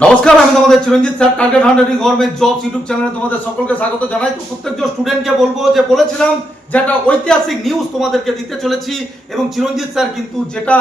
নমস্কার, আমি তোমাদের Chiranjit sir target hundred government jobs YouTube চ্যানেলে তোমাদের সকলকে স্বাগত জানাই। তো প্রত্যেকজন স্টুডেন্টকে বলব যে, বলেছিলাম যে একটা ঐতিহাসিক নিউজ তোমাদেরকে দিতে চলেছি এবং চিরঞ্জিত স্যার কিন্তু যেটা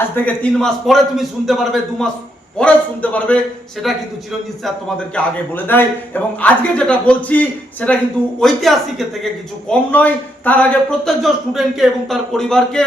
আজ থেকে তিন মাস পরে তুমি শুনতে পারবে, দু মাস পরে শুনতে পারবে, সেটা কিন্তু চিরঞ্জিত স্যার তোমাদেরকে আগে বলে দেয়। এবং আজকে যেটা বলছি, সেটা কিন্তু ঐতিহাসিকের থেকে কিছু কম নয়। তার আগে প্রত্যেকজন স্টুডেন্টকে এবং তার পরিবারকে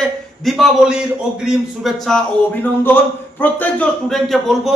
দীপাবলির অগ্রিম শুভেচ্ছা ও অভিনন্দন। প্রত্যেকজন স্টুডেন্টকে বলব,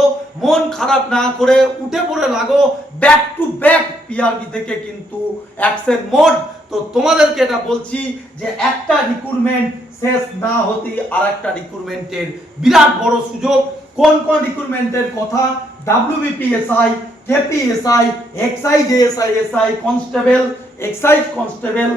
মন খারাপ না করে উঠে পড়ে লাগো। ব্যাক টু ব্যাক পিআরবি থেকে কিন্তু অ্যাকশন মোড তো তোমাদেরকে এটা বলছি যে একটা রিক্রুটমেন্ট শেষ না হতে আর একটা রিক্রুটমেন্টের বিরাট বড় সুযোগ। কোন কোন রিক্রুটমেন্টের কথা? WBPSI KPSI excise SI SI constable excise constable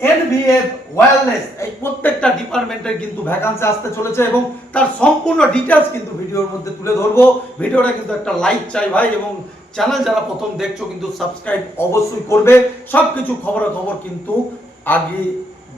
NVF wireless এই প্রত্যেকটা ডিপার্টমেন্টের কিন্তু ভ্যাকান্সি আসতে চলেছে এবং তার সম্পূর্ণ ডিটেলস কিন্তু ভিডিওর মধ্যে তুলে ধরবো। ভিডিওটা কিন্তু একটা লাইক চাই ভাই এবং চ্যানেল যারা প্রথম দেখছ কিন্তু সাবস্ক্রাইব অবশ্যই করবে। সব কিছু খবর কিন্তু আগে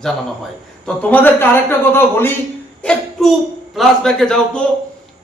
জানানো হয়। তো তোমাদেরকে আরেকটা কথা বলি, একটু প্লাস ব্যাকে যাও তো,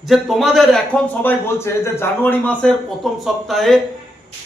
যে তোমাদের এখন সবাই বলছে যে জানুয়ারি মাসের প্রথম সপ্তাহে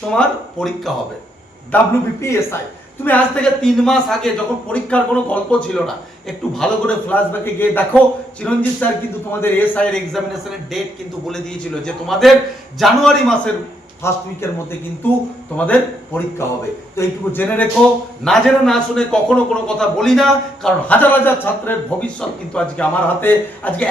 তোমার পরীক্ষা হবে ডাব্লিউবিপিএসআই তুমি আজ থেকে তিন মাস আগে যখন পরীক্ষার কোনো গল্প ছিল না, একটু ভালো করে ফ্ল্যাশব্যাকে গিয়ে দেখো, চিরঞ্জিত স্যার কিন্তু তোমাদের এসআই এর এক্সামিনেশনের ডেট কিন্তু বলে দিয়েছিল যে তোমাদের জানুয়ারি মাসের ফার্স্ট উইকের মধ্যে কিন্তু তোমাদের পরীক্ষা হবে। তো এইটুকু জেনে রেখো, না জেনে না শুনে কখনো কোনো কথা বলি না, কারণ হাজার হাজার ছাত্রের ভবিষ্যৎ কিন্তু আজকে আমার হাতে। আজকে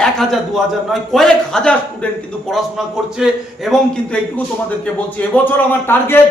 এক হাজার, দু হাজার নয়, কয়েক হাজার স্টুডেন্ট কিন্তু পড়াশোনা করছে এবং কিন্তু এইটুকু তোমাদেরকে বলছি, এবছর আমার টার্গেট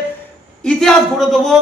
ইতিহাস গড়ে দেবো,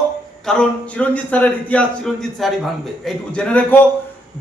কারণ চিরঞ্জিত স্যারের ইতিহাস চিরঞ্জিত স্যারই ভাঙবে। এইটুকু জেনে রেখো,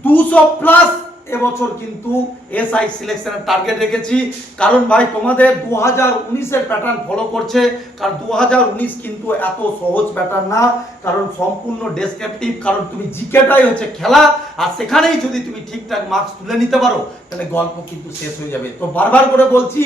দুশো প্লাস এবছর কিন্তু এসআই সিলেকশনের টার্গেট রেখেছি। কারণ ভাই, তোমাদের দু হাজার উনিশের প্যাটার্ন ফলো করছে। কারণ দু হাজার উনিশ কিন্তু এত সহজ প্যাটার্ন না। কারণ সম্পূর্ণ ডেসক্রিপটিভ কারণ তুমি জিকেটাই হচ্ছে খেলা। আর সেখানেই যদি তুমি ঠিকঠাক মার্কস তুলে নিতে পারো, তাহলে গল্প কিন্তু শেষ হয়ে যাবে। তো বারবার করে বলছি,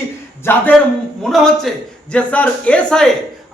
যাদের মনে হচ্ছে যে, স্যার এসআই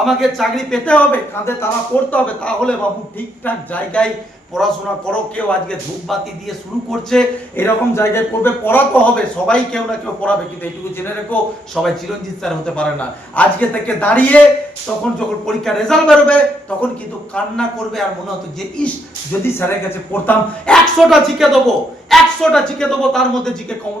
আমাকে চাকরি পেতে হবে, কাঁধে তারা করতে হবে, তাহলে বাবু ঠিকঠাক জায়গায় পড়াশোনা করো, কেউ আজকে ধূপবাতি দিয়ে শুরু করছে, এরকম জায়গায় পড়বে পড়াতে হবে, সবাই কেউ না কেউ পড়াবে, কিন্তু এইটুকু জেনে রেখো, সবাই চিরঞ্জিত স্যার হতে পারে না। আজকে থেকে দাঁড়িয়ে তখন যখন পরীক্ষার রেজাল্ট বেরোবে, তখন কিন্তু কান্না করবে আর মনে হতো যে, ইস, যদি স্যারের কাছে পড়তাম, একশোটা জিকে দেবো, একশোটা জিকে দেবো, তার মধ্যে জিকে কমন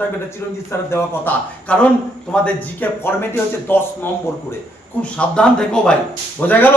থাকবে, এটা চিরঞ্জিত স্যারের দেওয়া কথা। কারণ তোমাদের জিকে ফরম্যাটই হচ্ছে দশ নম্বর করে। খুব সাবধান থেকো ভাই, বোঝা গেল?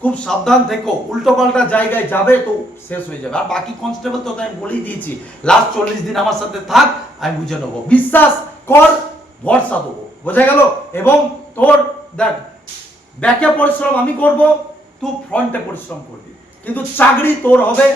খুব সাবধান থেকো, উল্টো পাল্টা জায়গায় যাবে তো শেষ হয়ে যাবে। আর বাকি কনস্টেবল তো আমি বলেই দিয়েছি লাস্ট চল্লিশ দিন আমার সাথে থাক, আমি বুঝে নেব। বিশ্বাস কর, ভরসা দেবো। বোঝা গেল? এবং তোর দেখ ব্যাকে পরিশ্রম আমি করব, তুই ফ্রন্টে পরিশ্রম করবি। কিন্তু চাকরি তোর হবে,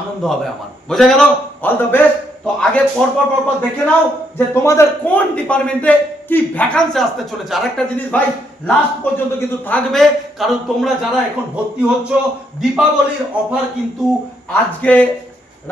আনন্দ হবে আমার। বোঝা গেল? অল দ্য বেস্ট তো আগে পরপর পর পর পর দেখে নাও যে তোমাদের কোন ডিপার্টমেন্টে কি ভ্যাকান্সি আসতে চলেছে। আরেকটা জিনিস ভাই লাস্ট পর্যন্ত কিন্তু থাকবে, কারণ তোমরা যারা এখন ভর্তি হচ্ছ, দীপাবলির অফার কিন্তু আজকে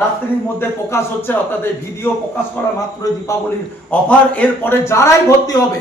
রাত্রির মধ্যে প্রকাশ হচ্ছে, অর্থাৎ এই ভিডিও প্রকাশ করা মাত্র দীপাবলির অফার এরপরে যারাই ভর্তি হবে,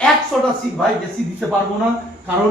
একশোটা সিট ভাই বেশি দিতে পারব না, কারণ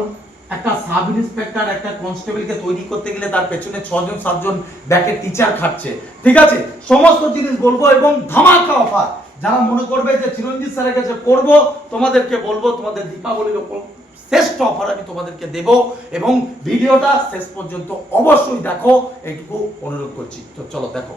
একটা সাব ইন্সপেক্টর, একটা কনস্টেবলকে তৈরি করতে গেলে তার পেছনে ছজন, সাতজন ব্যাকের টিচার খাটছে। ঠিক আছে? সমস্ত জিনিস বলব এবং ধামাকা অফার যারা মনে করবে যে চিরঞ্জিত স্যারের কাছে পড়ব, তোমাদেরকে বলব, তোমাদের দীপাবলির ওপর শ্রেষ্ঠ অফার আমি তোমাদেরকে দেব এবং ভিডিওটা শেষ পর্যন্ত অবশ্যই দেখো। এইটুকু অনুরোধ করছি। তো চলো, দেখো।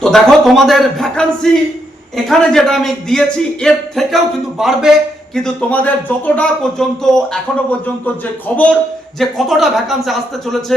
তো দেখো, তোমাদের ভ্যাকান্সি এখানে যেটা আমি দিয়েছি, এর থেকেও কিন্তু বাড়বে। কিন্তু তোমাদের যতটা পর্যন্ত, এখনও পর্যন্ত যে খবর, যে কতটা ভ্যাকান্সি আসতে চলেছে,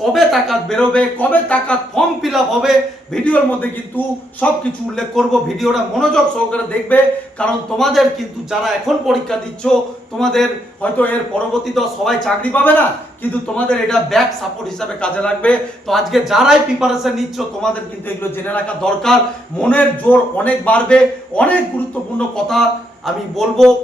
কবে টাকা বেরোবে, কবে টাকা ফর্ম ফিল হবে, ভিডিওর মধ্যে কিন্তু সব কিছু উল্লেখ করব। ভিডিওটা মনোযোগ সহকারে দেখবে, কারণ তোমাদের কিন্তু যারা এখন পরীক্ষা দিচ্ছ, তোমাদের হয়তো এর পরবর্তীতে সবাই চাকরি পাবে না, কিন্তু তোমাদের এটা ব্যাক সাপোর্ট হিসাবে কাজে লাগবে। তো আজকে যারাই প্রিপারেশন নিচ্ছ, তোমাদের কিন্তু এগুলো জেনে রাখা দরকার। মনের জোর অনেক বাড়বে। অনেক গুরুত্বপূর্ণ কথা আমি বলব,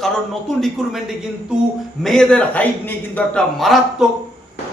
কারণ নতুন রিক্রুটমেন্টে কিন্তু মেয়েদের হাইট নিয়ে কিন্তু একটা মারাত্মক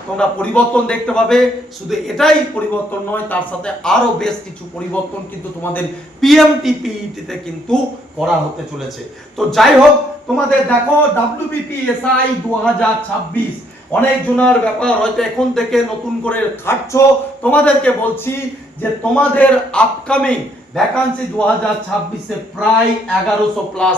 তোমরা পরিবর্তন দেখতে পাবে। শুধু এটাই পরিবর্তন নয়, তার সাথে আরও বেশ কিছু পরিবর্তন কিন্তু তোমাদের পিএমটিপিইটিতে কিন্তু করা হতে চলেছে। তো যাই হোক, তোমাদের দেখো ডাব্লিউবিপিএসআই দু হাজার ছাব্বিশ, অনেক জনার ব্যাপার, হয়তো এখন থেকে নতুন করে খাটছো। তোমাদেরকে বলছি যে তোমাদের আপকামিং ভ্যাকান্সি দু হাজার ছাব্বিশে প্রায় এগারোশো প্লাস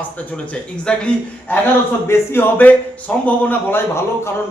আসতে চলেছে। এক্স্যাক্টলি এগারোশো বেশি হবে, সম্ভাবনা বলাই ভালো, কারণ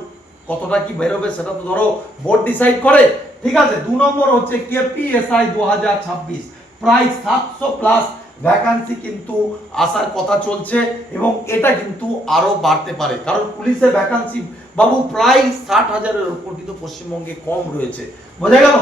কতটা কি বেরোবে সেটা তো ধরো বোর্ড ডিসাইড করে। ঠিক আছে, দু নম্বর হচ্ছে কেপিএসআই দু হাজার ছাব্বিশ। প্রায় সাতশো প্লাস ভ্যাকান্সি কিন্তু আসার কথা চলছে এবং এটা কিন্তু আরও বাড়তে পারে। কারণ পুলিশের ভ্যাকান্সি বাবু প্রায় ষাট হাজারের উপর কিন্তু পশ্চিমবঙ্গে কম রয়েছে। বোঝা গেল?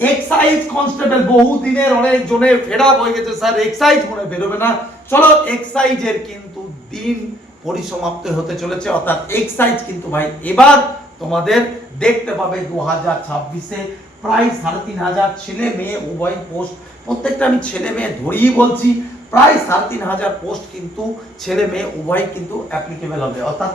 এক্সাইজ কনস্টেবল বহু দিনের অনেক জনের ফেড হয়ে গেছে, স্যার। এক্সাইজ মনে বেরোবে না। চলো এক্সাইজের কিন্তু দিন পরিসমাপ্ত হতে চলেছে। অর্থাৎ এক্সাইজ কিন্তু ভাই, এবার তোমাদের দেখতে পাবে দু হাজার ছাব্বিশে প্রায় সাড়ে তিন হাজার ছেলে মেয়ে, উভয় পোস্ট প্রত্যেকটা আমি ছেলে মেয়ে ধরিয়ে বলছি, প্রায় সাড়ে তিন হাজার পোস্ট কিন্তু ছেলে মেয়ে, উভয় কিন্তু অ্যাপ্লিকেবল হবে। অর্থাৎ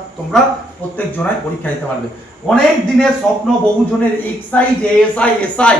তোমরা প্রত্যেক জনায় পরীক্ষা দিতে পারবে। অনেক দিনের স্বপ্ন, বহুজনের এক্সাইজ এএসআই এসআই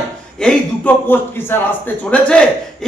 এই দুটো পোস্ট কি স্যার আসতে চলেছে?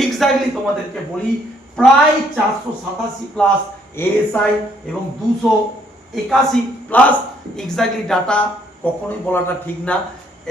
এক্স্যাক্টলি তোমাদেরকে বলি, প্রায় চারশো সাতাশি প্লাস এএসআই এবং দুশো একাশি প্লাস এক্স্যাক্টলি ডাটা কখনোই বলাটা ঠিক না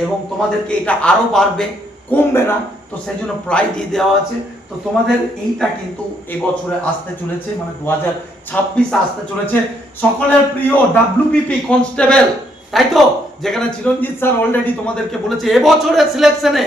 এবং তোমাদেরকে এটা আরও বাড়বে, কমবে না। তো সেই জন্য প্রায় দিয়ে দেওয়া আছে। তো তোমাদের এইটা কিন্তু এবছরে আসতে চলেছে মানে দু হাজার ছাব্বিশে আসতে চলেছে। সকলের প্রিয় ডাব্লিউবিপি কনস্টেবল তাই তো? যেখানে চিরঞ্জিত স্যার অলরেডি তোমাদেরকে বলেছে, এবছরের সিলেকশনে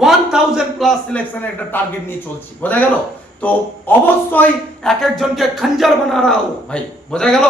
ওয়ান থাউজেন্ড প্লাস সিলেকশনের একটা টার্গেট নিয়ে চলছি, বোঝা গেল? তো অবশ্যই এক একজনকে খঞ্জার বানা রাও, ভাই, বোঝা গেল?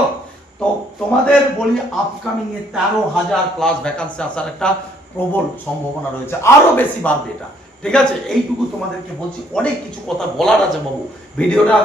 তো তোমাদের বলি আপকামিং এ তেরো হাজার প্লাস ভ্যাকান্সি আসার একটা প্রবল সম্ভাবনা রয়েছে, আরও বেশি বাড়বে এটা, ঠিক আছে? এইটুকু তোমাদেরকে বলছি, অনেক কিছু কথা বলার আছে বাবু, ভিডিওটা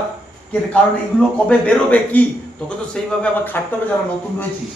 কারণ এগুলো কবে বেরোবে কি? তোকে তো সেইভাবে আবার খাটতে হবে যারা নতুন রয়েছিস।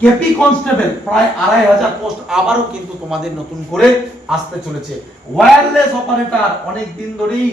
কেপি কনস্টেবল, প্রায় আড়াই হাজার পোস্ট আবারও কিন্তু তোমাদের নতুন করে আসতে চলেছে। ওয়্যারলেস অপারেটর অনেক দিন ধরেই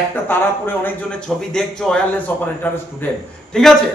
একটা তারাপুরে অনেকজনের ছবি দেখছ ওয়্যারলেস অপারেটরের স্টুডেন্ট ঠিক আছে?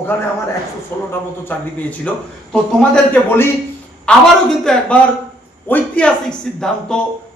ওখানে আমার একশো ষোলোটার মতো চাকরি পেয়েছিল। তো তোমাদেরকে বলি, আবারও কিন্তু একবার ঐতিহাসিক সিদ্ধান্ত,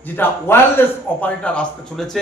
যেটা ওয়্যারলেস অপারেটর আসতে চলেছে।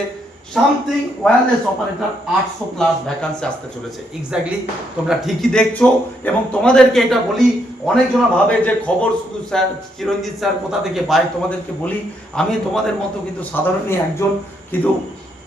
সামথিং ওয়্যারলেস অপারেটর আটশো প্লাস ভ্যাকান্সি আসতে চলেছে। এক্স্যাক্টলি তোমরা ঠিকই দেখছ এবং তোমাদেরকে এটা বলি, অনেকজনা ভাবে যে খবর শুধু স্যার চিরঞ্জিত স্যার কোথা থেকে পায়, তোমাদেরকে বলি, আমি তোমাদের মতো কিন্তু সাধারণই একজন, কিন্তু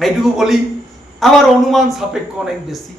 এইটুকু বলি, আমার অনুমান সাপেক্ষ অনেক বেশি,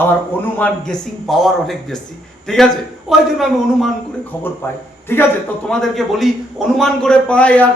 আমার অনুমান গেসিং পাওয়ার অনেক বেশি, ঠিক আছে? ওই জন্য আমি অনুমান করে খবর পাই, ঠিক আছে? তো তোমাদেরকে বলি, অনুমান করে পাই আর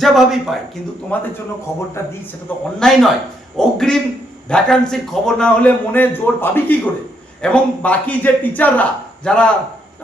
যেভাবেই পাই, কিন্তু তোমাদের জন্য খবরটা দিই, সেটা তো অন্যায় নয়। অগ্রিম ভ্যাকান্সির খবর না হলে মনে জোর পাবি কি করে? এবং বাকি যে টিচাররা যারা,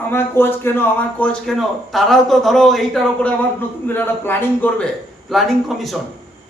আমার কোচ কেন, আমার কোচ কেন? তারাও তো ধরো এইটার উপরে আবার নতুন করে একটা প্ল্যানিং করবে প্ল্যানিং কমিশন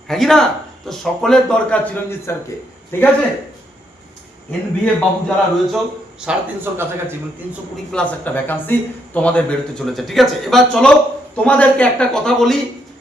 হ্যাঁ কি না? তো সকলের দরকার চিরঞ্জিত স্যারকে। ঠিক আছে? এনবিএ বাবু যারা রয়েছে, সাড়ে তিনশোর কাছাকাছি মানে তিনশো কুড়ি প্লাস একটা ভ্যাকান্সি তোমাদের বেরোতে চলেছে। ঠিক আছে? এবার চলো তোমাদেরকে একটা কথা বলি।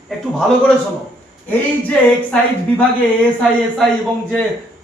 একটু ভালো করে শোনো। এই যে এক্সাইজ বিভাগে এসআই এসআই এবং যে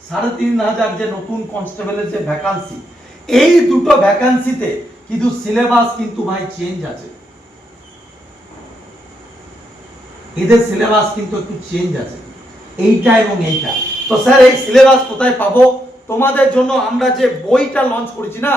সাড়ে তিন হাজার যে নতুন কনস্টেবলের যে ভ্যাকান্সি এই দুটো ভ্যাকান্সিতে কিন্তু সিলেবাস কিন্তু ভাই চেঞ্জ আছে। এদের সিলেবাস কিন্তু একটু চেঞ্জ আছে। এইটা এবং এইটা। তো স্যার এই সিলেবাস কোথায় পাবো? তোমাদের জন্য আমরা যে বইটা লঞ্চ করেছি না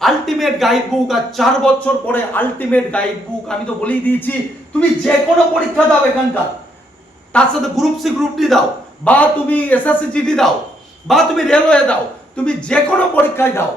আলটিমেট গাইড বুক আর চার বছর পরে আলটিমেট গাইড বুক আমি তো বলেই দিয়েছি, তুমি যে কোনো পরীক্ষা দাও এখানকার। তার সাথে গ্রুপ সি গ্রুপ ডি দাও, বা তুমি এসএসসি জিডি দাও, বা তুমি রেলওয়ে দাও, তুমি যে কোনো পরীক্ষায় দাও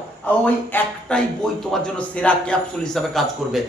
ওই একটাই বই তোমার জন্য সেরা ক্যাপসুল হিসাবে কাজ করবে।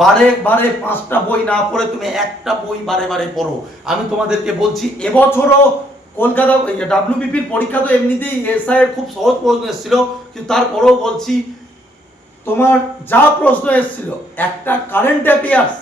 বারে বারে পাঁচটা বই না পড়ে তুমি একটা বই বারে বারে পড়ো। আমি তোমাদেরকে বলছি, এবছরও কলকাতা ডাব্লিউবিপির পরীক্ষা তো এমনিতেই এসআই এর খুব সহজ প্রশ্ন এসেছিল, কিন্তু তারপরেও বলছি তোমার যা প্রশ্ন এসেছিল, একটা কারেন্ট অ্যাফেয়ার্স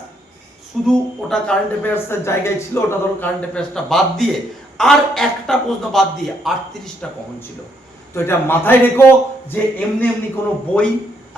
শুধু ওটা কারেন্ট অ্যাফেয়ার্সের জায়গায় ছিল, ওটা ধরো কারেন্ট অ্যাফেয়ার্সটা বাদ দিয়ে, আর একটা প্রশ্ন বাদ দিয়ে আটত্রিশটা কমন ছিল। তো এটা মাথায় রেখো যে এমনি এমনি কোনো বই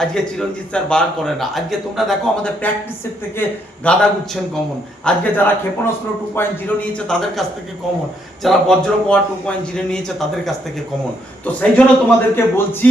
আজকে চিরঞ্জিত স্যার বার করে না। আজকে তোমরা দেখো আমাদের প্র্যাকটিস সেট থেকে গাদা গুচ্ছেন কমন। আজকে যারা ক্ষেপণাস্ত্র টু পয়েন্ট জিরো নিয়েছে তাদের কাছ থেকে কমন। যারা বজ্র পোয়া টু পয়েন্ট জিরো নিয়েছে তাদের কাছ থেকে কমন। তো সেই জন্য তোমাদেরকে বলছি,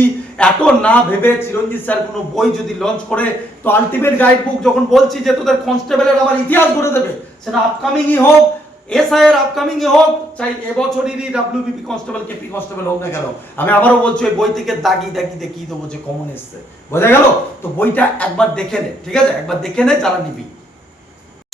এত না ভেবে চিরঞ্জিত স্যার কোনো বই যদি লঞ্চ করে, তো আলটিমেট গাইড বুক যখন বলছি যে তোদের কনস্টেবলের আবার ইতিহাস গড়ে দেবে, সেটা আপকামিংই হোক এসআই এর আপকামিং হোক, চাই এবছরেরই ডাব্লিউবিপি কনস্টেবল কেপি কনস্টেবল হোক না কেন, আমি আবারও বলছি, ওই বই থেকে দাগি দাগি দেখিয়ে দেবো যে কমন এসছে। বোঝা গেল? তো বইটা একবার দেখে নে, ঠিক আছে? একবার দেখে নে, যারা নিবি।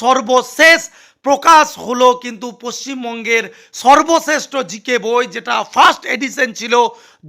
সর্বশেষ প্রকাশ হলো কিন্তু পশ্চিমবঙ্গের সর্বশ্রেষ্ঠ জিকে বই, যেটা ফার্স্ট এডিশন ছিল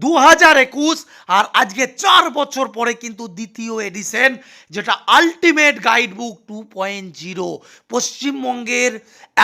দু হাজার একুশ, আর আজকে চার বছর পরে কিন্তু দ্বিতীয় এডিশন যেটা ultimate guide book two point zero পশ্চিমবঙ্গের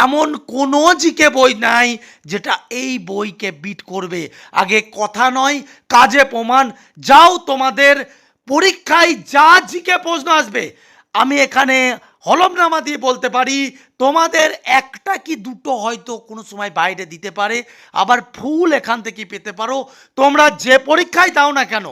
এমন কোনো জিকে বই নাই যেটা এই বইকে বিট করবে। আগে কথা নয়, কাজে প্রমাণ, যাও তোমাদের পরীক্ষায় যা জিকে প্রশ্ন আসবে। আমি এখানে হলফনামা দিয়ে বলতে পারি তোমাদের একটা কি দুটো হয়তো কোনো সময় বাইরে দিতে পারে, আবার ফুল এখান থেকে পেতে পারো। তোমরা যে পরীক্ষায় দাও না কেন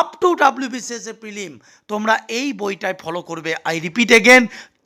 আপ টু ডাব্লিউবিসিএস এ প্রিলিম তোমরা এই বইটাই ফলো করবে। আই রিপিট এগেন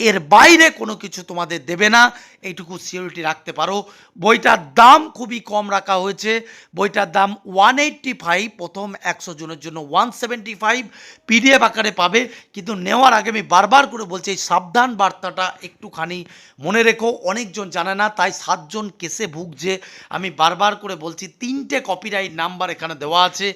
এর বাইরে কোনো কিছু তোমাদের দেবে না। এইটুকু সিওরিটি রাখতে পারো। বইটার দাম খুবই কম রাখা হয়েছে। বইটার দাম ওয়ান এইট্টি ফাইভ প্রথম একশো জনের জন্য ওয়ান সেভেন্টি ফাইভ পিডিএফ আকারে পাবে। কিন্তু নেওয়ার আগে আমি বারবার করে বলছি, এই সাবধান বার্তাটা একটুখানি মনে রেখো, অনেকজন জানে না, তাই সাতজন কেসে ভুগছে। আমি বারবার করে বলছি, তিনটে কপিরাইট নাম্বার এখানে দেওয়া আছে।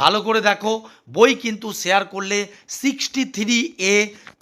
ভালো করে দেখো, বই কিন্তু শেয়ার করলে sixty three A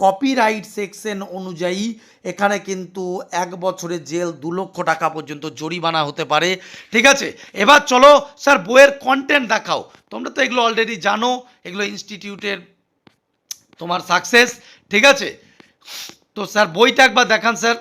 copyright section অনুযায়ী এখানে কিন্তু এক বছরের জেল দু লক্ষ টাকা পর্যন্ত জরিমানা হতে পারে। ঠিক আছে? এবার চলো স্যার বইয়ের কন্টেন্ট দেখাও। তোমরা তো এগুলো অলরেডি জানো, এগুলো ইনস্টিটিউটের তোমার সাকসেস ঠিক আছে? তো স্যার বইটা একবার দেখান স্যার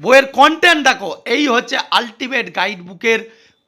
বইয়ের কন্টেন্ট দেখো, এই হচ্ছে আলটিমেট গাইড বুকের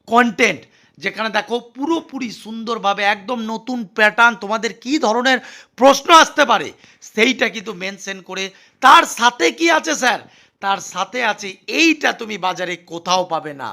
কন্টেন্ট যেখানে দেখো পুরোপুরি সুন্দরভাবে একদম নতুন প্যাটার্ন তোমাদের কি ধরনের প্রশ্ন আসতে পারে, সেইটা কিন্তু মেনশন করে, তার সাথে কি আছে স্যার? তার সাথে আছে এইটা তুমি বাজারে কোথাও পাবে না।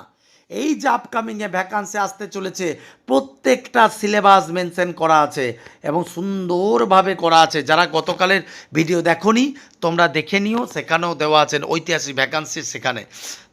এই যে আপকামিংয়ে ভ্যাকান্সি আসতে চলেছে, প্রত্যেকটা সিলেবাস মেনশন করা আছে এবং সুন্দরভাবে করা আছে। যারা গতকালের ভিডিও দেখোনি তোমরা দেখে নিও, সেখানেও দেওয়া আছে ঐতিহাসিক ভ্যাকান্সি সেখানে।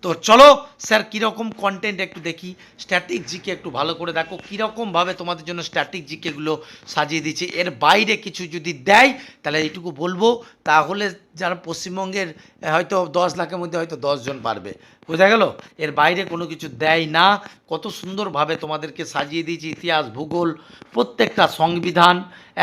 তো চলো, স্যার, কীরকম কন্টেন্ট একটু দেখি। স্ট্যাটিক জিকে একটু ভালো করে দেখো, কীরকমভাবে তোমাদের জন্য স্ট্যাটিক জিকেগুলো সাজিয়ে দিচ্ছি এর বাইরে কিছু যদি দেয়, তাহলে এইটুকু বলব। তাহলে যারা পশ্চিমবঙ্গের, হয়তো দশ লাখের মধ্যে হয়তো দশজন পারবে। বোঝা গেল? এর বাইরে কোনো কিছু দেয় না। কত সুন্দরভাবে তোমাদেরকে সাজিয়ে দিয়েছি, ইতিহাস, ভূগোল, প্রত্যেকটা সংবিধান,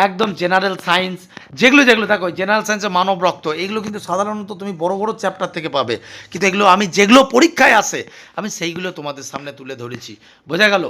একদম জেনারেল সায়েন্স যেগুলো যেগুলো, দেখো জেনারেল সায়েন্সে মানব রক্ত, এগুলো কিন্তু সাধারণত তুমি বড় বড় চ্যাপ্টার থেকে পাবে। কিন্তু এগুলো আমি যেগুলো পরীক্ষায় আসে আমি সেইগুলো তোমাদের সামনে তুলে ধরেছি। বোঝা গেল?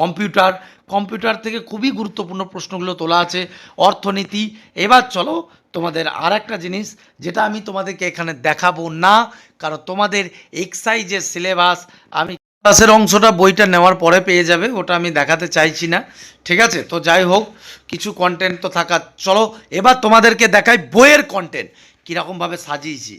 কম্পিউটার কম্পিউটার থেকে খুবই গুরুত্বপূর্ণ প্রশ্নগুলো তোলা আছে, অর্থনীতি। এবার চলো, তোমাদের আর একটা জিনিস, যেটা আমি তোমাদেরকে এখানে দেখাবো না, কারণ তোমাদের এক্সাইজের সিলেবাস আমি ক্লাসের অংশটা বইটা নেওয়ার পরে পেয়ে যাবে, ওটা আমি দেখাতে চাইছি না। ঠিক আছে? তো যাই হোক, কিছু কন্টেন্ট তো থাকা, চলো এবার তোমাদেরকে দেখাই বইয়ের কন্টেন্ট কীরকমভাবে সাজিয়েছি।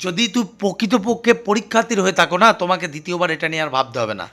যদি তুই প্রকৃতপক্ষে পরীক্ষার্থীর হয়ে থাকো না, তোমাকে দ্বিতীয়বার এটা নিয়ে আর ভাবতে হবে না।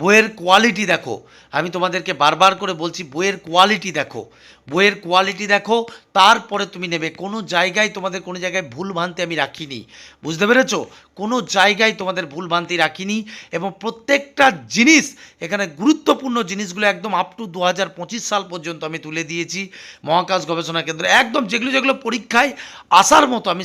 বইয়ের কোয়ালিটি দেখো। আমি তোমাদেরকে বারবার করে বলছি, বইয়ের কোয়ালিটি দেখো। বইয়ের কোয়ালিটি দেখো, তারপরে তুমি নেবে। কোনো জায়গায় তোমাদের কোনো জায়গায় ভুল ভ্রান্তি আমি রাখিনি। বুঝতে পেরেছ? কোনো জায়গায় তোমাদের ভুল ভ্রান্তি রাখিনি এবং প্রত্যেকটা জিনিস, এখানে গুরুত্বপূর্ণ জিনিসগুলো একদম আপ টু দু হাজার পঁচিশ সাল পর্যন্ত আমি তুলে দিয়েছি। মহাকাশ গবেষণা কেন্দ্র, একদম যেগুলো যেগুলো পরীক্ষায় আসার মতো আমি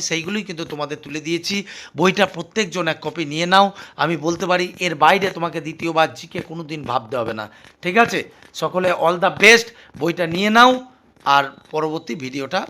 সেইগুলোই কিন্তু তোমাদের তুলে দিয়েছি। বইটা প্রত্যেকজন এক কপি নিয়ে নাও। আমি বলতে পারি, এর বাইরে তোমাকে দ্বিতীয়বার জিকে কোনো দিন ভাবতে হবে না। ঠিক আছে? সকলে অল দ্য বেস্ট বইটা নিয়ে নাও। আর পরবর্তী ভিডিওটা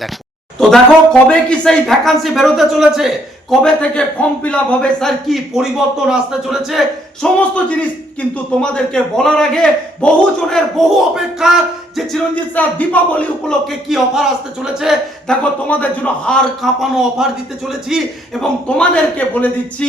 দেখো। তো দেখো, কবে কি সেই ভ্যাকান্সি বেরোতে চলেছে? কবে থেকে ফর্ম ফিল আপ হবে? স্যার, কি পরিবর্তন আসতে চলেছে? সমস্ত জিনিস কিন্তু তোমাদেরকে বলার আগে বহু জনের বহু অপেক্ষা যে চিরঞ্জিত স্যার দীপাবলি উপলক্ষে কি অফার আসতে চলেছে? দেখো, তোমাদের জন্য হার কাঁপানো অফার দিতে চলেছি এবং তোমাদেরকে বলে দিচ্ছি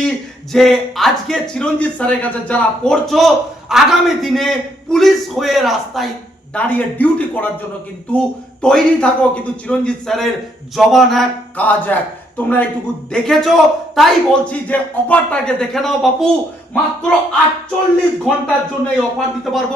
যে আজকে চিরঞ্জিত স্যারের কাছে যারা পড়ছো, আগামী দিনে পুলিশ হয়ে রাস্তায় দাঁড়িয়ে ডিউটি করার জন্য কিন্তু তৈরি থাকো, কিন্তু চিরঞ্জিত স্যারের জবান এক, কাজ এক। তোমরা এইটুকু দেখেছ? তাই বলছি যে অফারটাকে দেখে নাও বাপু। মাত্র আটচল্লিশ ঘণ্টার জন্য এই অফার দিতে পারব।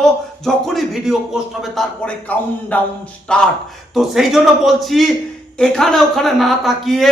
যখনই ভিডিও পোস্ট হবে, তারপরে কাউন্ট ডাউন স্টার্ট তো সেই জন্য বলছি, এখানে ওখানে না তাকিয়ে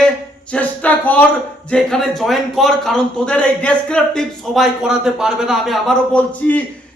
চেষ্টা কর যে এখানে জয়েন কর, কারণ তোদের এই ডেসক্রিপটিভ সবাই করাতে পারবে না। আমি আবারও বলছি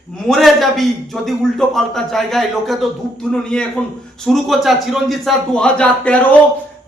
মরে যাবি যদি উল্টো পাল্টা জায়গায়। লোকে তো ধূপ ধুনো নিয়ে এখন শুরু করছে। চিরঞ্জিত স্যার দু হাজার তেরো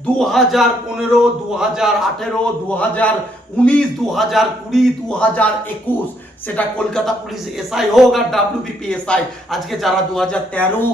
দু হাজার পনেরো দু হাজার আঠেরো দু হাজার উনিশ দু হাজার কুড়ি দু হাজার একুশ। সেটা কলকাতা পুলিশ এসআই হোক আর ডাব্লিউবিপি এসআই। আজকে যারা দু হাজার তেরো,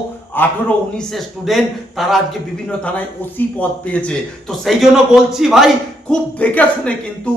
আঠেরো, উনিশের স্টুডেন্ট, তারা আজকে বিভিন্ন থানায় ওসি পদ পেয়েছে। তো সেই জন্য বলছি ভাই, খুব দেখে শুনে কিন্তু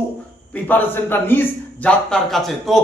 প্রিপারেশনটা নিস যার তার কাছে। তো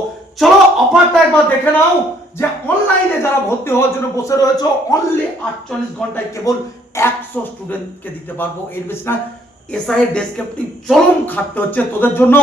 চলো অফারটা একবার দেখে নাও যে অনলাইনে যারা ভর্তি হওয়ার জন্য বসে রয়েছে অনলি আটচল্লিশ ঘন্টায় কেবল একশো স্টুডেন্টকে দিতে পারব। এর বেশি না এসআই এর ডেসক্রিপটিভ চরম খাটতে হচ্ছে তোদের জন্য।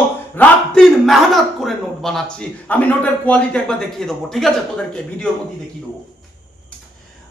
রাত দিন মেহনত করে নোট বানাচ্ছি। আমি নোটের কোয়ালিটি একবার দেখিয়ে দেবো, ঠিক আছে? তোদেরকে ভিডিওর মধ্যে দেখিয়ে দেবো।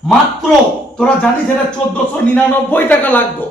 মাত্র, তোরা জানিস এটা চোদ্দশো নিরানব্বই টাকা লাগতো।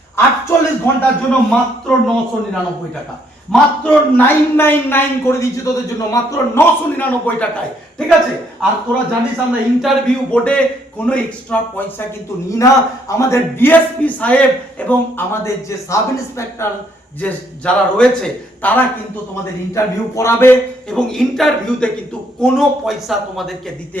আটচল্লিশ ঘণ্টার জন্য মাত্র নশো নিরানব্বই টাকা। মাত্র নাইন নাইন নাইন করে দিচ্ছি তোদের জন্য, মাত্র নশো নিরানব্বই টাকায়। ঠিক আছে? আর তোরা জানিস আমরা ইন্টারভিউ বোর্ডে কোনো এক্সট্রা পয়সা কিন্তু নিই না। আমাদের ডিএসপি সাহেব এবং আমাদের যে সাব ইন্সপেক্টর যে যারা রয়েছে, তারা কিন্তু তোমাদের ইন্টারভিউ করাবে এবং ইন্টারভিউতে কিন্তু কোনো পয়সা তোমাদেরকে দিতে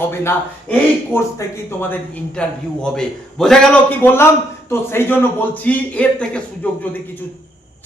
হবে না। এই কোর্স থেকেই তোমাদের ইন্টারভিউ হবে। বোঝা গেল কি বললাম? তো সেই জন্য বলছি, এর থেকে সুযোগ যদি কিছু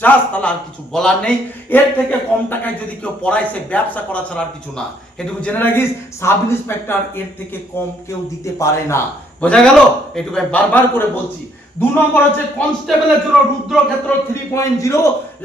চাস, তাহলে আর কিছু বলার নেই। এর থেকে কম টাকায় যদি কেউ পড়ায়, সে ব্যবসা করা ছাড়া আর কিছু না। এটুকু জেনে রাখিস, সাব ইন্সপেক্টর এর থেকে কম কেউ দিতে পারে না। বোঝা গেল? এটুকু বারবার করে বলছি। দু নম্বর হচ্ছে কনস্টেবলের জন্য Rudrakshetra three point zero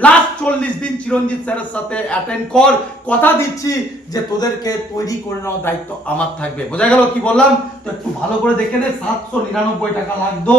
last চল্লিশ দিন চিরঞ্জিত স্যারের সাথে অ্যাটেন্ড কর। কথা দিচ্ছি যে তোদেরকে তৈরি করে নেওয়ার দায়িত্ব আমার থাকবে। বোঝা গেল কি বললাম? তো একটু ভালো করে দেখে নে, সাতশো নিরানব্বই টাকা লাগতো।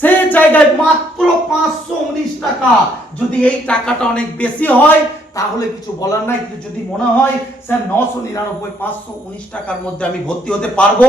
সেই জায়গায় মাত্র পাঁচশো উনিশ টাকা। যদি এই টাকাটা অনেক বেশি হয় তাহলে কিছু বলার নাই, কিন্তু যদি মনে হয়, স্যার নশো নিরানব্বই, পাঁচশো উনিশ টাকার মধ্যে আমি ভর্তি হতে পারব।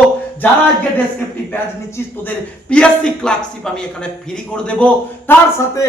যারা আজকে ডেসক্রিপটিভ ব্যাচ নিচ্ছিস, তোদের পিএসসি ক্লার্কশিপ আমি এখানে ফ্রি করে দেব। তার সাথে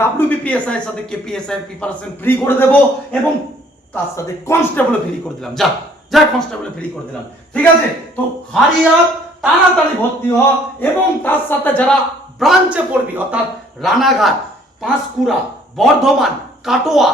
ডাব্লিউবিপিএসআই এর সাথে কেপিএসআই এর প্রিপারেশন ফ্রি করে দেব এবং তার সাথে কনস্টেবল ফ্রি করে দিলাম। যা যা কনস্টেবল ফ্রি করে দিলাম। ঠিক আছে? তো হারি আপ তাড়াতাড়ি ভর্তি হ এবং তার সাথে যারা ব্রাঞ্চে পড়বি, অর্থাৎ রানাঘাট, পাঁশকুড়া, বর্ধমান, কাটোয়া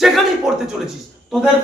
যেখানেই পড়তে চলেছিস, তোদের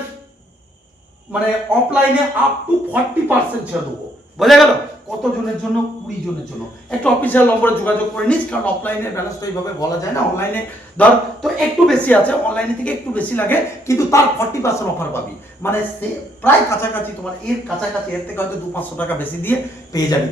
মানে অফলাইনে আপ টু ফর্টি পার্সেন্ট ছেড়ে দেবো। বোঝা গেল? কতজনের জন্য? কুড়ি জনের জন্য। একটু অফিসিয়াল নম্বরে যোগাযোগ করে নিস, কারণ অফলাইনে ব্যালেন্স তো এইভাবে বলা যায় না অনলাইনে ধর, তো একটু বেশি আছে অনলাইনে থেকে একটু বেশি লাগে, কিন্তু তার ফর্টি পার্সেন্ট অফার পাবি। মানে সে প্রায় কাছাকাছি তোমার, এর কাছাকাছি, এর থেকে হয়তো দু পাঁচশো টাকা বেশি দিয়ে পেয়ে যাবি।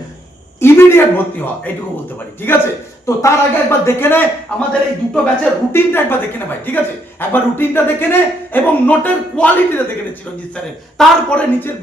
ইমিডিয়েট ভর্তি হওয়া, এইটুকু বলতে পারি, ঠিক আছে? তো তার আগে একবার দেখে নেয় আমাদের এই দুটো ব্যাচের রুটিনটা একবার দেখে নে ভাই, ঠিক আছে? একবার রুটিনটা দেখে নে এবং নোটের কোয়ালিটিটা দেখে নে চিরঞ্জিত স্যারের। তারপরে নিচের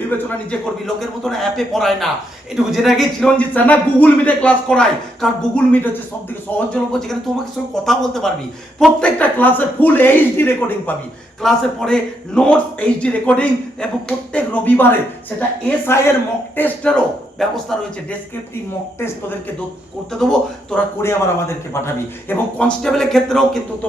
বিবেচনা নিজে করবি। লোকের মতন অ্যাপে পড়ায় না। এটুকু জেনে আগে চিরঞ্জিত স্যার না গুগল মিটে ক্লাস করায়। কারণ গুগল মিট হচ্ছে সব থেকে সহজজনক যেখানে তোমাকে সঙ্গে কথা বলতে পারবি। প্রত্যেকটা ক্লাসে ফুল এইচডি রেকর্ডিং পাবি। ক্লাসে পরে নোটস এইচডি রেকর্ডিং এবং প্রত্যেক রবিবারে সেটা এসআই এর মক টেস্টেরও ব্যবস্থা রয়েছে ডেসক্রিপটিভ মক টেস্ট তোদেরকে করতে দেবো, তোরা করে আবার আমাদেরকে পাঠাবি। এবং কনস্টেবলের ক্ষেত্রেও কিন্তু তো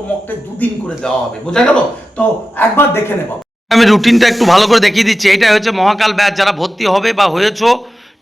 মক টেস্ট দুদিন করে দেওয়া হবে, বোঝা গেল? তো একবার দেখে নেব। আমি রুটিনটা একটু ভালো করে দেখিয়ে দিচ্ছি এটা হচ্ছে মহাকাল ব্যাচ যারা ভর্তি হবে বা হয়েছো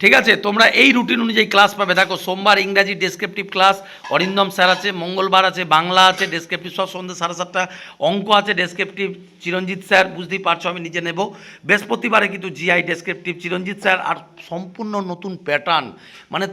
ঠিক আছে? তোমরা এই রুটিন অনুযায়ী ক্লাস পাবে। দেখো, সোমবার ইংরাজি ডেসক্রিপটিভ ক্লাস অরিন্দম স্যার আছে, মঙ্গলবার আছে, বাংলা আছে ডেসক্রিপটিভ সব সন্ধ্যে সাড়ে সাতটা অঙ্ক আছে ডেসক্রিপটিভ চিরঞ্জিত স্যার, বুঝতেই পারছ, আমি নিজে নেব। বৃহস্পতিবারে কিন্তু জিআই ডেসক্রিপটিভ চিরঞ্জিত স্যার, আর সম্পূর্ণ নতুন প্যাটার্ন মানে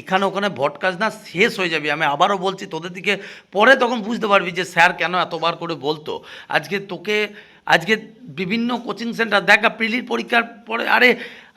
এখানে ওখানে ভটকাজ না, শেষ হয়ে যাবে। আমি আবারও বলছি, তোদের দিকে পরে তখন বুঝতে পারবি যে স্যার কেন এতবার করে বলতো। আজকে তোকে আজকে বিভিন্ন কোচিং সেন্টার, দেখা পিলির পরীক্ষার পরে, আরে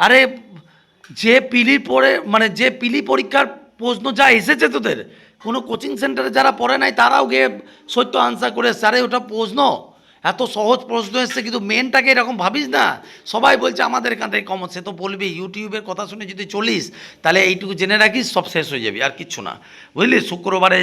আরে, যে পিলির পরে মানে যে পিলি পরীক্ষার প্রশ্ন যা এসেছে তোদের, কোনো কোচিং সেন্টারে যারা পড়ে নাই, তারাও গিয়ে সত্য আনসার করে স্যারে ওটা প্রশ্ন। এত সহজ প্রশ্ন এসছে, কিন্তু মেনটাকে এরকম ভাবিস না। সবাই বলছে, আমাদের এখান থেকে কম সে তো বলবি ইউটিউবের কথা শুনে যদি চলিস, তাহলে এইটুকু জেনে রাখিস, সব শেষ হয়ে যাবে, আর কিচ্ছু না। বুঝলি? শুক্রবারে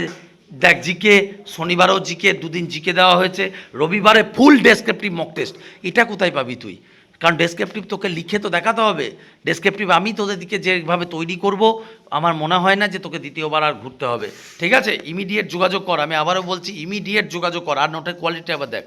দেখ, জিকে, শনিবারেও জিকে, দুদিন জিকে দেওয়া হয়েছে। রবিবারে ফুল ডেসক্রিপটিভ মক টেস্ট এটা কোথায় পাবি তুই? কারণ ডেসক্রিপটিভ তোকে লিখে তো দেখাতে হবে। ডেসক্রিপটিভ আমি তোদের দিকে যেভাবে তৈরি করব, আমার মনে হয় না যে তোকে দ্বিতীয়বার আর ঘুরতে হবে। ঠিক আছে? ইমিডিয়েট যোগাযোগ কর। আমি আবারও বলছি ইমিডিয়েট যোগাযোগ কর। আর নোটের কোয়ালিটি আবার দেখ।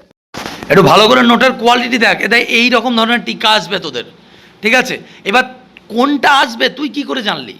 একটু ভালো করে নোটের কোয়ালিটি দেখ। এদের এই রকম ধরনের টিকা আসবে তোদের। ঠিক আছে? এবার কোনটা আসবে, তুই কি করে জানলি?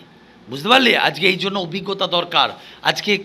বুঝতে পারলি? আজকে এই জন্য অভিজ্ঞতা দরকার। আজকে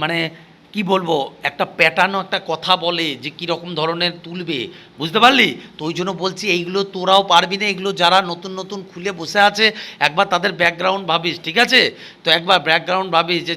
মানে কি বলব, একটা প্যাটার্নও একটা কথা বলে যে কী রকম ধরনের তুলবে, বুঝতে পারলি? তো ওই জন্য বলছি এইগুলো তোরাও পারবি না, এগুলো যারা নতুন নতুন খুলে বসে আছে, একবার তাদের ব্যাকগ্রাউন্ড ভাবিস, ঠিক আছে? তো একবার ব্যাকগ্রাউন্ড ভাবিস যে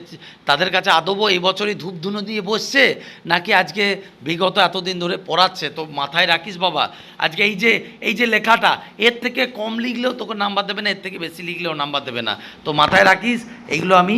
তাদের কাছে আদবও এই বছরই ধূপ ধুনো দিয়ে বসছে, নাকি আজকে বিগত এতদিন ধরে পড়াচ্ছে, তো মাথায় রাখিস বাবা। আজকে এই যে এই যে লেখাটা, এর থেকে কম লিখলেও তোকে নাম্বার দেবে না, এর থেকে বেশি লিখলেও নাম্বার দেবে না। তো মাথায় রাখিস, এইগুলো আমি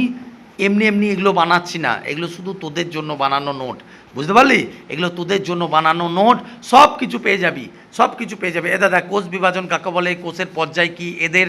এমনি এমনি এগুলো বানাচ্ছি না। এগুলো শুধু তোদের জন্য বানানো নোট। বুঝতে পারলি? এগুলো তোদের জন্য বানানো নোট সব কিছু পেয়ে যাবি। সব কিছু পেয়ে যাবে। এদা দেখ কোষ বিভাজন কাকে বলে? কোষের পর্যায় কি? এদের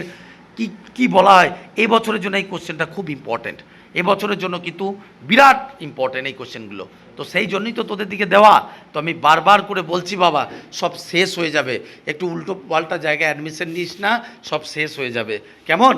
কি কি বলা হয়? এই বছরের জন্য এই কোশ্চেনটা খুব ইম্পর্ট্যান্ট এবছরের জন্য কিন্তু বিরাট ইম্পর্ট্যান্ট এই কোশ্চেনগুলো তো সেই জন্যই তো তোদের দিকে দেওয়া। তো আমি বারবার করে বলছি বাবা, সব শেষ হয়ে যাবে। একটু উল্টো পাল্টা জায়গায় অ্যাডমিশন নিস না, সব শেষ হয়ে যাবে। কেমন?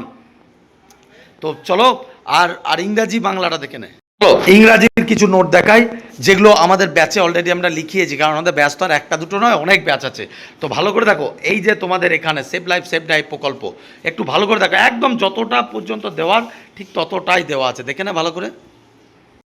তো চলো আর আর ইংরাজি বাংলাটা দেখে নে। চলো, ইংরাজির কিছু নোট দেখাই যেগুলো আমাদের ব্যাচে অলরেডি আমরা লিখিয়েছি কারণ আমাদের ব্যাচ তো আর একটা দুটো নয় অনেক ব্যাচ আছে। তো ভালো করে দেখো এই যে তোমাদের এখানে সেভ লাইফ সেভ লাইফ প্রকল্প একটু ভালো করে দেখো একদম যতটা পর্যন্ত দেওয়ার ঠিক ততটাই দেওয়া আছে। দেখে না ভালো করে।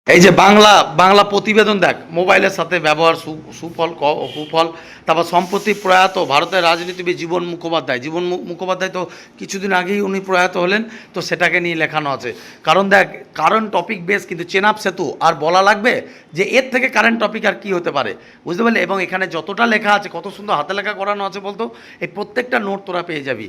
এই যে বাংলা বাংলা প্রতিবেদন দেখ মোবাইলের সাথে ব্যবহার সু- সুফল কুফল তারপর সম্প্রতি প্রয়াত ভারতের রাজনীতিবিদ জীবন মুখোপাধ্যায়। জীবন মুখোপাধ্যায় তো কিছুদিন আগেই উনি প্রয়াত হলেন, তো সেটাকে নিয়ে লেখানো আছে। কারণ দেখ কারেন্ট টপিক বেস কিন্তু চেনাব সেতু, আর বলা লাগবে যে এর থেকে কারেন্ট টপিক আর কি হতে পারে। বুঝতে পারলে? এবং এখানে যতটা লেখা আছে, কত সুন্দর হাতে লেখা করানো আছে বলতো, এই প্রত্যেকটা নোট তোরা পেয়ে যাবি।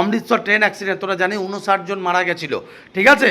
অমৃতসর ট্রেন অ্যাক্সিডেন্ট তোরা জানি উনষাট জন মারা গেছিল। ঠিক আছে?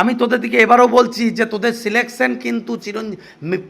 আমি তোদের দিকে এবারও বলছি যে তোদের সিলেকশন কিন্তু চিরঞ্জিত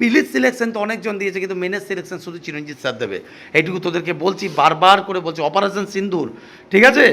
পিলিশ সিলেকশন তো অনেকজন দিয়েছে, কিন্তু মেনের সিলেকশন শুধু চিরঞ্জিত স্যার দেবে। এইটুকু তোদেরকে বলছি, বারবার করে বলছি অপারেশন সিন্দুর ঠিক আছে?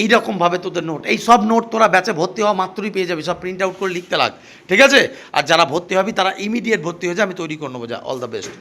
এইরকমভাবে তোদের নোট এই সব নোট তোরা ব্যাচে ভর্তি হওয়া মাত্রই পেয়ে যাবি, সব প্রিন্ট আউট করে লিখতে লাগ, ঠিক আছে? আর যারা ভর্তি হবি, তারা ইমিডিয়েট ভর্তি হয়ে যায় আমি তৈরি করে নেব, যা অল দ্য বেস্ট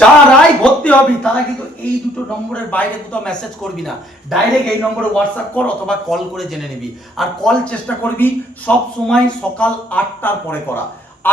যারাই ভর্তি হবি, তারা কিন্তু এই দুটো নম্বরের বাইরে কোথাও মেসেজ করবি না। ডাইরেক্ট এই নম্বরে হোয়াটসঅ্যাপ কর অথবা কল করে জেনে নিবি। আর কল চেষ্টা করবি সব সময় সকাল আটটার পরে করা।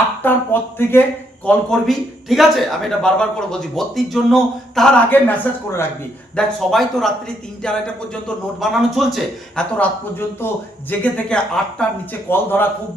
আটটার পর থেকে কল করবি, ঠিক আছে? আমি এটা বারবার করে বলছি, ভর্তির জন্য তার আগে মেসেজ করে রাখবি। দেখ, সবাই তো রাত্রি তিনটে আড়াইটা পর্যন্ত নোট বানানো চলছে। এত রাত পর্যন্ত জেগে থেকে আটটার নিচে কল ধরা খুব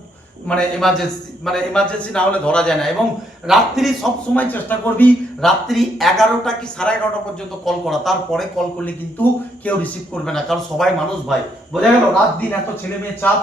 মানে এমার্জেন্সি মানে এমার্জেন্সি না হলে ধরা যায় না। এবং রাত্রি সব সময় চেষ্টা করবি, রাত্রি এগারোটা কি সাড়ে এগারোটা পর্যন্ত কল করা। তারপরে কল করলে কিন্তু কেউ রিসিভ করবে না, কারণ সবাই মানুষ ভাই। বোঝা গেল? রাত দিন এত ছেলে মেয়ে চাপ।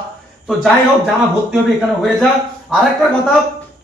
তো যাই হোক, যারা ভর্তি হবে এখানে হয়ে যাক। আরেকটা কথা,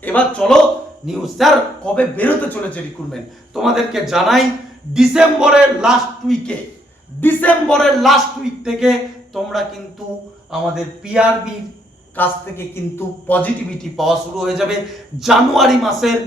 এবার চলো নিউজ। স্যার, কবে বেরোতে চলেছে রিক্রুটমেন্ট তোমাদেরকে জানাই, ডিসেম্বরের লাস্ট উইকে ডিসেম্বরের লাস্ট উইক থেকে তোমরা কিন্তু আমাদের পিআরবির কাছ থেকে কিন্তু পজিটিভিটি পাওয়া শুরু হয়ে যাবে। জানুয়ারি মাসের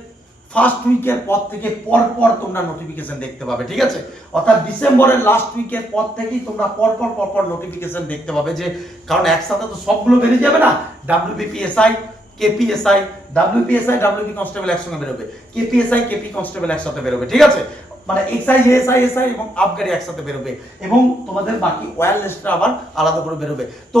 ফার্স্ট উইকের পর থেকে পর পর তোমরা নোটিফিকেশন দেখতে পাবে, ঠিক আছে? অর্থাৎ ডিসেম্বরের লাস্ট উইকের পর থেকেই তোমরা পর পর পর পর নোটিফিকেশন দেখতে পাবে যে, কারণ একসাথে তো সবগুলো বেরিয়ে যাবে না? WBPSI KPSI WPSI WP constable একসঙ্গে বেরোবে। কেপিএসআই কেপি কনস্টেবল একসাথে বেরোবে, ঠিক আছে? মানে এক্সআই এসআই এসআই এবং আবগারি একসাথে বেরোবে এবং তোমাদের বাকি ওয়্যার লিস্টটা আবার আলাদা করে বেরোবে। তো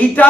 এইটা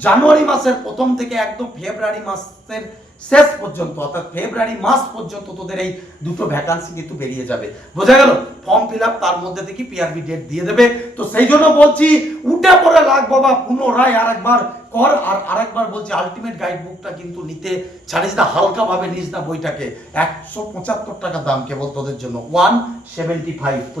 জানুয়ারি মাসের প্রথম থেকে একদম ফেব্রুয়ারি মাসের শেষ পর্যন্ত, অর্থাৎ ফেব্রুয়ারি মাস পর্যন্ত তোদের এই দুটো ভ্যাকান্সি কিন্তু বেরিয়ে যাবে। বোঝা গেল? ফর্ম ফিল তার মধ্যে থেকে পিআরবি ডেট দিয়ে দেবে। তো সেই জন্য বলছি, উঠে পড়ে লাগ বাবা, পুনরায় আরেকবার কর, আর আরেকবার বলছি আলটিমেট গাইড বুকটা কিন্তু নিতে ছাড়িস না হালকা ভাবে নিস না বইটাকে। একশো পঁচাত্তর টাকা দাম কেবল তোদের জন্য। ওয়ান সেভেন্টি ফাইভ তো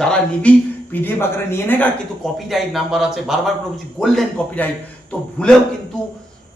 যারা নিবি পিডিএফ আকারে নিয়ে নেগা কিন্তু কপিরাইট নাম্বার আছে, বারবার করে বলছি গোল্ডেন কপিরাইট তো ভুলেও কিন্তু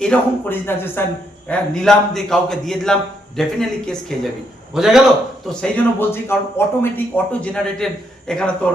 এরকম করিস না যে, স্যার হ্যাঁ, নিলাম দিয়ে কাউকে দিয়ে দিলাম ডেফিনেটলি কেস খেয়ে যাবি। বোঝা গেল? তো সেই জন্য বলছি কারণ অটোমেটিক অটো জেনারেটেড এখানে তোর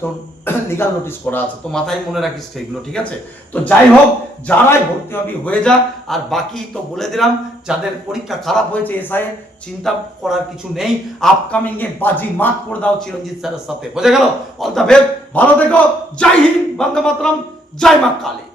তোর লিগাল নোটিশ করা আছে। তো মাথায় মনে রাখিস সেইগুলো ঠিক আছে? তো যাই হোক যারাই ভর্তি হবি হয়ে যা। আর বাকি তো বলে দিলাম যাদের পরীক্ষা খারাপ হয়েছে এসআই চিন্তা করার কিছু নেই। আপকামিং এ বাজি মাত করে দাও চিরঞ্জিত স্যারের সাথে। বোঝা গেল? অল দ্য বেস্ট ভালো থেকো। জয় হিন্দ বন্দে মাতরম জয় মা কালী।